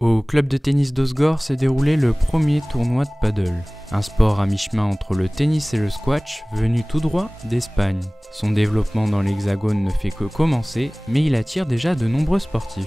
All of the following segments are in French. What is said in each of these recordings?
Au club de tennis d'Osgore s'est déroulé le premier tournoi de paddle, un sport à mi-chemin entre le tennis et le squash venu tout droit d'Espagne. Son développement dans l'Hexagone ne fait que commencer, mais il attire déjà de nombreux sportifs.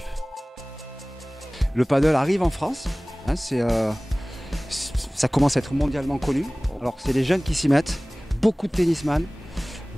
Le paddle arrive en France, hein, euh, ça commence à être mondialement connu. Alors c'est les jeunes qui s'y mettent, beaucoup de tennisman,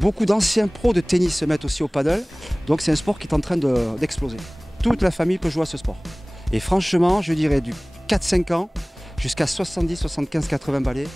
beaucoup d'anciens pros de tennis se mettent aussi au paddle, donc c'est un sport qui est en train de- d'exploser. Toute la famille peut jouer à ce sport. Et franchement, je dirais du 4-5 ans jusqu'à 70, 75, 80 balais.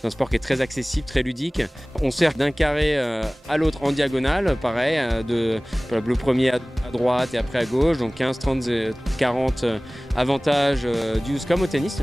C'est un sport qui est très accessible, très ludique. On sert d'un carré euh, à l'autre en diagonale, pareil, euh, de, le premier à droite et après à gauche, donc 15, 30, euh, 40 euh, avantages euh, du comme au tennis.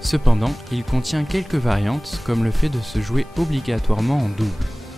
Cependant, il contient quelques variantes, comme le fait de se jouer obligatoirement en double.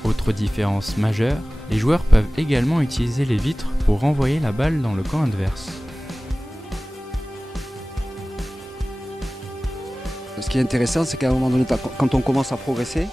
Autre différence majeure, les joueurs peuvent également utiliser les vitres pour renvoyer la balle dans le camp adverse. Ce qui est intéressant, c'est qu'à un moment donné, quand on commence à progresser,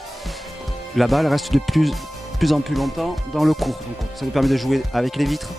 la balle reste de plus, plus en plus longtemps dans le cours. Donc ça nous permet de jouer avec les vitres.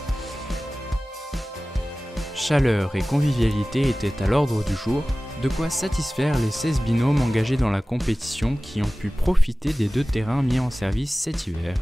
Chaleur et convivialité étaient à l'ordre du jour, de quoi satisfaire les 16 binômes engagés dans la compétition qui ont pu profiter des deux terrains mis en service cet hiver.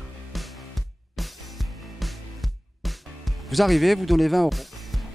Vous arrivez, vous donnez 20 euros.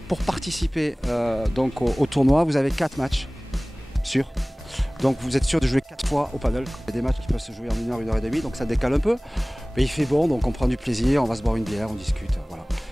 Pour participer euh, donc au, tournoi, vous avez 4 matchs sûrs. Donc vous êtes sûr de jouer 4 fois au paddle. Il y a des matchs qui peuvent se jouer en 1 heure, 1 heure et demie, donc ça décale un peu. Mais il fait bon, donc on prend du plaisir, on va se boire une bière, on discute.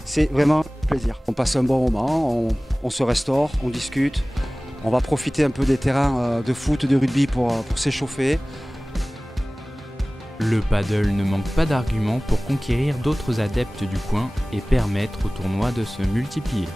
C'est vraiment plaisir. On passe un bon moment, on, se restaure, on discute. On va profiter un peu des terrains euh, de foot, de rugby pour, euh, pour s'échauffer. Le paddle ne manque pas d'arguments pour conquérir d'autres adeptes du coin et permettre au tournoi de se multiplier.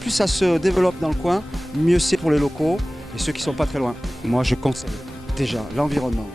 Plus ça se développe dans le coin, mieux c'est pour les locaux et ceux qui sont pas très loin. Moi je conseille déjà l'environnement.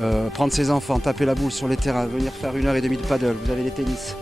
Euh, prendre ses enfants, taper la boule sur les terrains, venir faire une heure et demie de paddle, vous avez les tennis.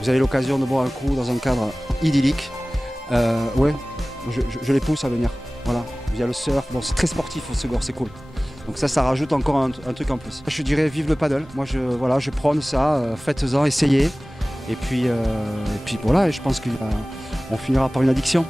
Vous avez l'occasion de boire un coup dans un cadre idyllique. Euh, ouais, je les pousse à venir. Voilà, via le surf. Bon, c'est très sportif au Segor, c'est cool. Donc ça, ça rajoute encore un, truc en plus. Je dirais vive le paddle. Moi, je, voilà, je prône ça. euh, Faites-en, essayez. Et puis, euh, et puis voilà, je pense qu'on finira par une addiction,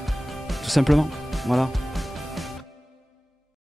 tout simplement. Voilà.